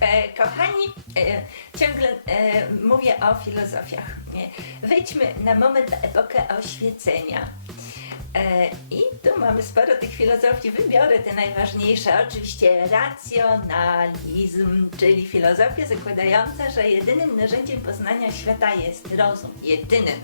e, kochani, e, ciągle e, mówię o filozofiach. Wejdźmy na moment epokę oświecenia. E, I tu mamy sporo tych filozofii. Wybiorę te najważniejsze. Oczywiście racjonalizm, czyli filozofia zakładająca, że jedynym narzędziem poznania świata jest rozum. Jedynym.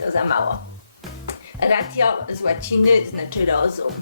To za mało. Ratio z łaciny znaczy rozum.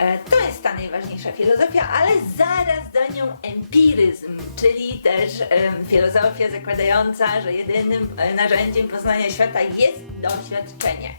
E, To jest ta najważniejsza filozofia, ale zaraz za nią empiryzm, czyli też em, filozofia zakładająca, że jedynym e, narzędziem poznania świata jest doświadczenie.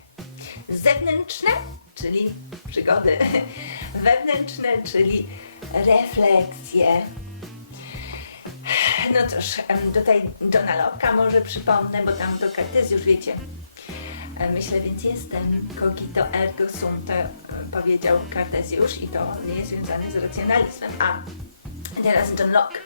Zewnętrzne, czyli przygody, wewnętrzne, czyli refleksje. No cóż, tutaj Johna Locke'a może przypomnę, bo tam to Kartezjusz, wiecie, E, Myślę, więc jestem. Cogito ergo sum, to e, powiedział Kartezjusz i to nie jest związane z racjonalizmem. A teraz John Locke.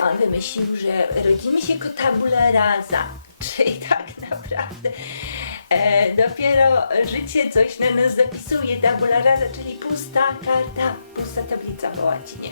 On wymyślił, że rodzimy się jako tabula rasa, czyli tak naprawdę e, dopiero życie coś na nas zapisuje. Tabula rasa, czyli pusta karta, pusta tablica po łacinie.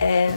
E,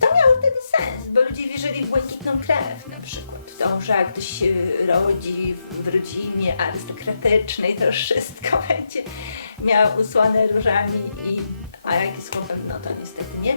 to miało wtedy sens, bo ludzie wierzyli w błękitną krew na przykład. W to, że jak ktoś się rodzi w rodzinie arystokratycznej, to wszystko będzie miało usłane różami i a jak jest chłopem, no to niestety nie.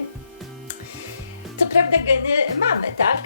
Co prawda geny mamy, tak?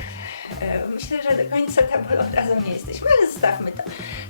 E, Myślę, że do końca tabulą razem nie jesteśmy, ale zostawmy to,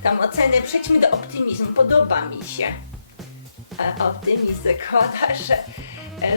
tam ocenę. Przejdźmy do optymizmu. Podoba mi się e, optymizm zakłada, że,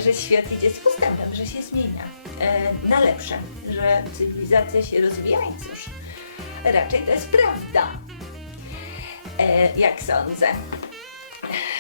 że świat idzie z postępem, że się zmienia e, na lepsze, że cywilizacja się rozwija i cóż, raczej to jest prawda, e, jak sądzę.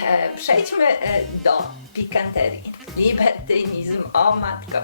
E, Przejdźmy e, do pikanterii. Libertynizm, o matko.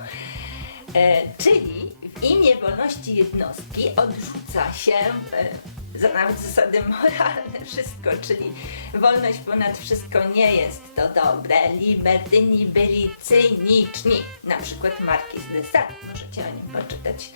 E, czyli w imię wolności jednostki odrzuca się e, za nawet zasady moralne wszystko, czyli wolność ponad wszystko nie jest to dobre. Libertyni byli cyniczni. Na przykład Marquis de Sade, możecie o nim poczytać.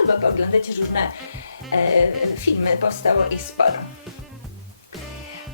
Albo pooglądać różne e, filmy, powstało ich sporo.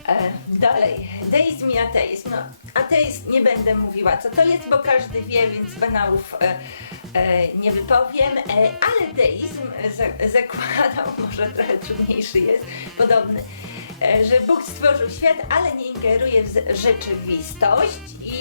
E, dalej, deizm i ateizm. No, ateizm nie będę mówiła, co to jest, bo każdy wie, więc banałów e, e, nie wypowiem, e, ale deizm za, zakładał, może trochę trudniejszy jest, podobny, e, że Bóg stworzył świat, ale nie ingeruje w rzeczywistość i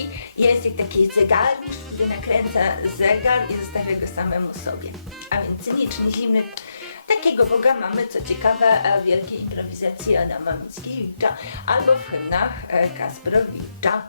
jest jak taki zegarmistrz, który nakręca zegar i zostawia go samemu sobie. A więc cyniczny, zimny, Takiego Boga mamy, co ciekawe, w wielkiej improwizacji Adama Mickiewicza albo w hymnach Kasprowicza.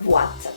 Władca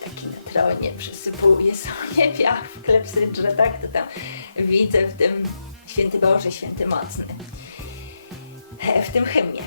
na tronie przysypuje sobie piach w klepsydrze, tak? To tam widzę w tym Święty Boże, Święty Mocny. E, W tym hymnie.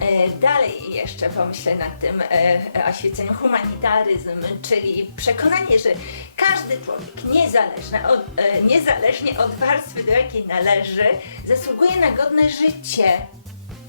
E, Dalej jeszcze pomyślę nad tym e, oświeceniu humanitaryzm, czyli przekonanie, że każdy człowiek, niezależnie od, niezależnie od warstwy, do jakiej należy, zasługuje na godne życie.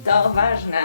To ważne.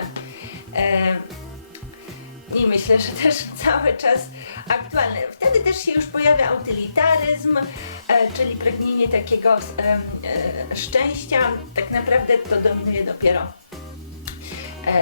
I myślę, że też cały czas aktualny. Wtedy też się już pojawia utylitaryzm, e, czyli pragnienie takiego e, e, szczęścia. Tak naprawdę to dominuje dopiero,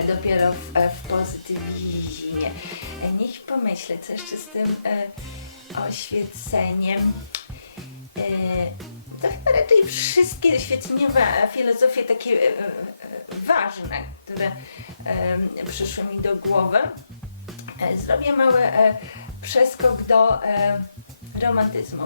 dopiero w, w pozytywizmie. Niech pomyślę, co jeszcze z tym oświeceniem. To chyba raczej wszystkie oświeceniowe filozofie takie ważne, które przyszły mi do głowy. E, Zrobię mały e, przeskok do e, romantyzmu.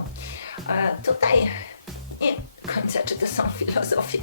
Tutaj nie końca, czy to są filozofie.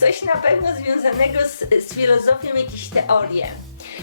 Coś na pewno związanego z, z filozofią, jakieś teorie.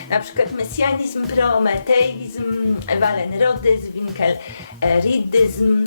Na przykład mesjanizm, prometeizm, walenrodyzm, winkelridyzm,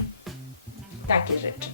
takie rzeczy.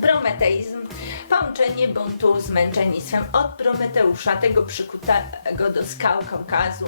Prometeizm, połączenie buntu z męczeństwem od Prometeusza, tego przykutego do skał Kaukazu,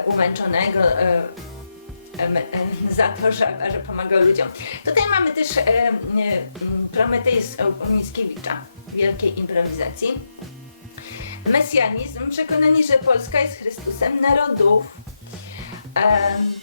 umęczonego e, em, em, za to, że, że pomagał ludziom. Tutaj mamy też e, e, Prometejs Mickiewicza wielkiej improwizacji. Mesjanizm, przekonanie, że Polska jest Chrystusem narodów.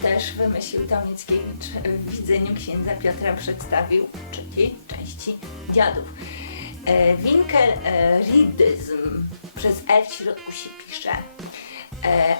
Też wymyślił to Mickiewicz w widzeniu księdza Piotra przedstawił trzeciej części Dziadów. E, Winkelridyzm przez F w środku się pisze e,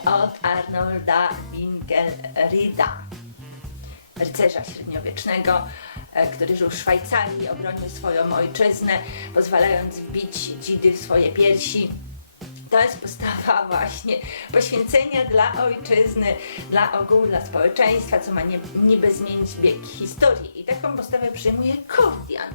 od Arnolda Winkelrida. rycerza średniowiecznego, e, który żył w Szwajcarii, obronił swoją ojczyznę, pozwalając wbić dzidy w swoje piersi. To jest postawa właśnie poświęcenia dla ojczyzny, dla ogółu, dla społeczeństwa, co ma nie, niby zmienić bieg historii. I taką postawę przyjmuje Kordian.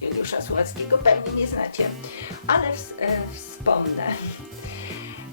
Juliusza Słowackiego pewnie nie znacie, ale ws- e, wspomnę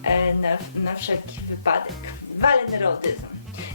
e, na, wszelki wypadek. Walenerodyzm.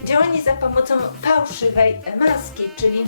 Działanie za pomocą fałszywej e, maski, czyli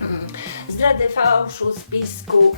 mm, zdrady fałszu, spisku,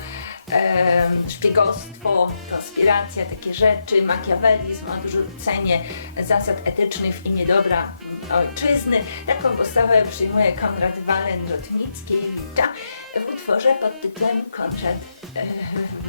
em, szpiegostwo, konspiracja, takie rzeczy, makiawelizm, odrzucenie zasad etycznych w imię dobra ojczyzny. Taką postawę przyjmuje Konrad Walen-Rotnickiewicza w utworze pod tytułem Konrad e,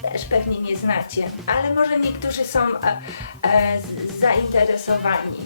Też pewnie nie znacie, ale może niektórzy są e, e, zainteresowani.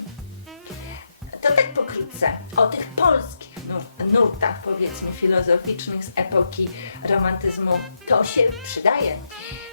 To tak pokrótce o tych polskich nur- nurtach, powiedzmy, filozoficznych z epoki romantyzmu. To się przydaje.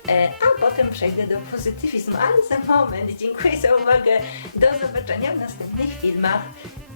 E, a potem przejdę do pozytywizmu, ale za moment. Dziękuję za uwagę. Do zobaczenia w następnych filmach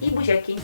i buziaki.